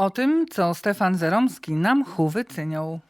O tym, co Stefan Zeromski na mchu wycyniał.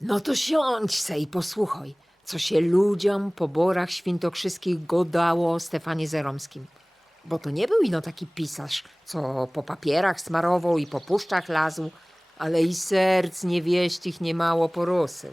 No to siądź se i posłuchaj, co się ludziom po borach świętokrzyskich godało o Stefanie Zeromskim. Bo to nie był ino taki pisarz, co po papierach smarował i po puszczach lazł, ale i serc niewieścich niemało poruszył.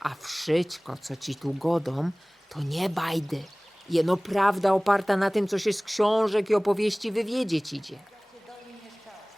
A wszystko, co ci tu godą, to nie bajdy. Jeno prawda oparta na tym, co się z książek i opowieści wywiedzieć idzie.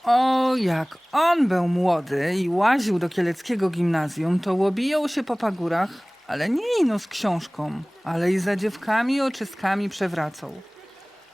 O, jak on był młody i łaził do kieleckiego gimnazjum, to łobijał się po pagórach, ale nie ino z książką, ale i za dziewkami i oczystkami przewracał.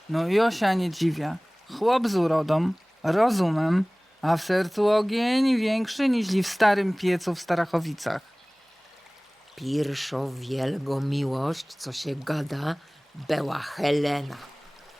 No Josia nie dziwia. Chłop z urodą, rozumem, a w sercu ogień większy niż w starym piecu w Starachowicach. Pierwszo wielgo miłość, co się gada, była Helena.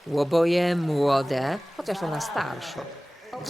Łoboje młode, chociaż ona starsza.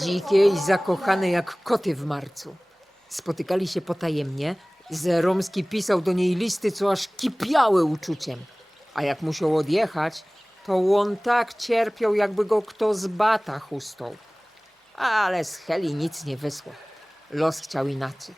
Dzikie i zakochane jak koty w marcu. Spotykali się potajemnie. Zeromski pisał do niej listy, co aż kipiały uczuciem. A jak musiał odjechać, to on tak cierpiał, jakby go kto z bata chustał. Ale z Heli nic nie wysłał. Los chciał inaczej.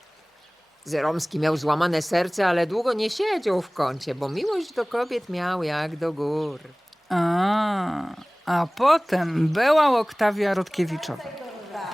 Zeromski miał złamane serce, ale długo nie siedział w kącie, bo miłość do kobiet miał jak do gór. A, a potem była Oktawia Rodkiewiczowa.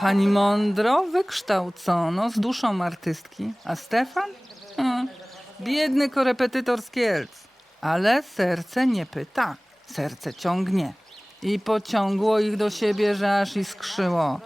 Pani mądro wykształcono z duszą artystki, a Stefan? Hmm, biedny korepetytor z Kielc. Ale serce nie pyta, serce ciągnie. I pociągło ich do siebie, że aż iskrzyło.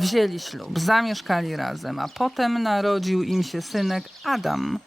Wzięli ślub, zamieszkali razem, a potem narodził im się synek Adam,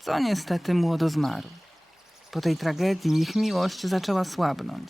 co niestety młodo zmarł. Po tej tragedii ich miłość zaczęła słabnąć,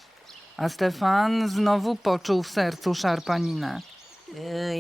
a Stefan znowu poczuł w sercu szarpaninę.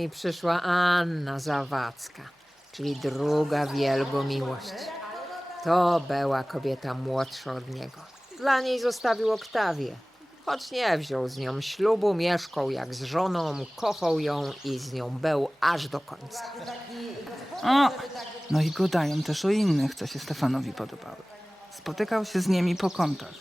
I przyszła Anna Zawadzka, czyli druga wielgo miłość. To była kobieta młodsza od niego. Dla niej zostawił Oktawię. Choć nie wziął z nią ślubu, mieszkał jak z żoną, kochał ją i z nią był aż do końca. O, no i gadają też o innych, co się Stefanowi podobały. Spotykał się z nimi po kątach.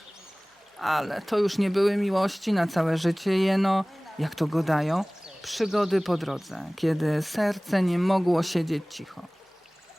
Ale to już nie były miłości na całe życie, jeno, jak to godają, przygody po drodze, kiedy serce nie mogło siedzieć cicho.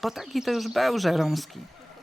Bo taki to już był Żeromski.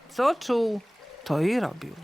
Co czuł, to i robił.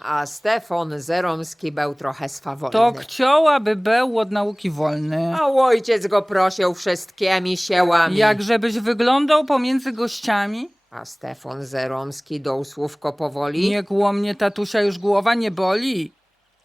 A Stefan Zeromski był trochę swawolny. To chciałaby był od nauki wolny. A ojciec go prosił wszystkimi siłami. Jak żebyś wyglądał pomiędzy gościami? A Stefan Zeromski do słówko powoli. Nie kło mnie tatusia już głowa nie boli.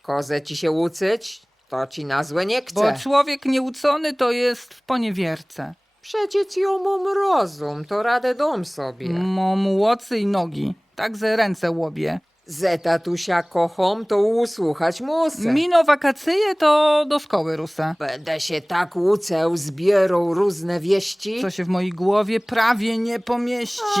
Kozę ci się łucyć, to ci na złe nie Bo chce. człowiek nieucony to jest w poniewierce. Przecież ją mam rozum, to radę dom sobie. Mam łocy i nogi, tak ze ręce łobie. Ze tatusia kocham, to usłuchać muszę. Mino wakacje to do szkoły rusa. Będę się tak łuceł, zbierał różne wieści. Co się w mojej głowie prawie nie pomieści.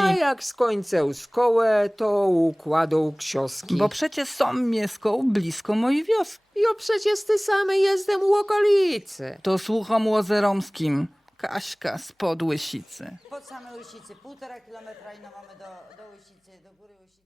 A jak skończę szkołę, to układą książki. Bo przecież są mieszkał blisko mojej wioski. Jo przecież ty same jestem u okolicy. To słucham o Zeromskim. Kaśka z podłysicy. Pod same Łysicy, półtora kilometra i no mamy do, do Łysicy, do góry Łysicy.